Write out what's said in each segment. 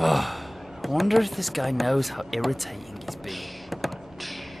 I wonder if this guy knows how irritating he's being.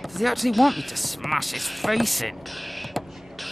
Does he actually want me to smash his face in?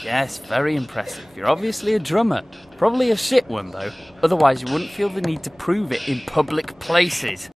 Yes, very impressive. You're obviously a drummer. Probably a shit one, though. Otherwise, you wouldn't feel the need to prove it in public places.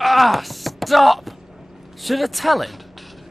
Ah, stop! Should I tell him?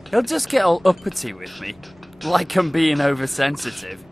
He'll just get all uppity with me. Like I'm being oversensitive.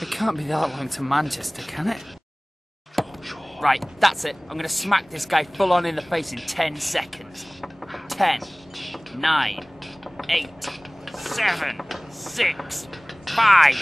It can't be that long to Manchester, can it? Right, that's it. I'm gonna smack this guy full on in the face in 10 seconds. 10, 9, 8, 7, 6, 5,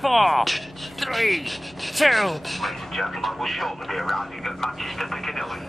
4, 3, 2. Ladies and gentlemen, we'll shortly be arriving at Manchester Piccadilly.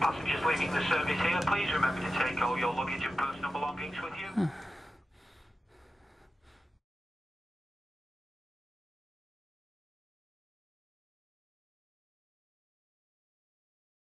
Passengers leaving the service here, please remember to take all your